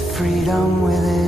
freedom within.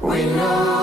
We know.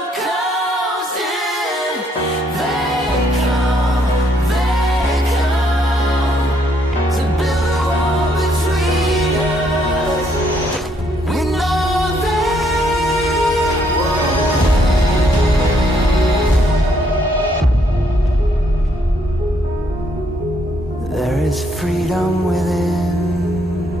freedom within.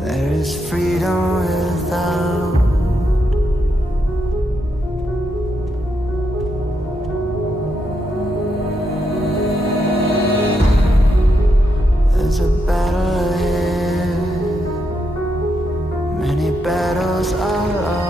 There is freedom without. There's a battle ahead. Many battles are lost.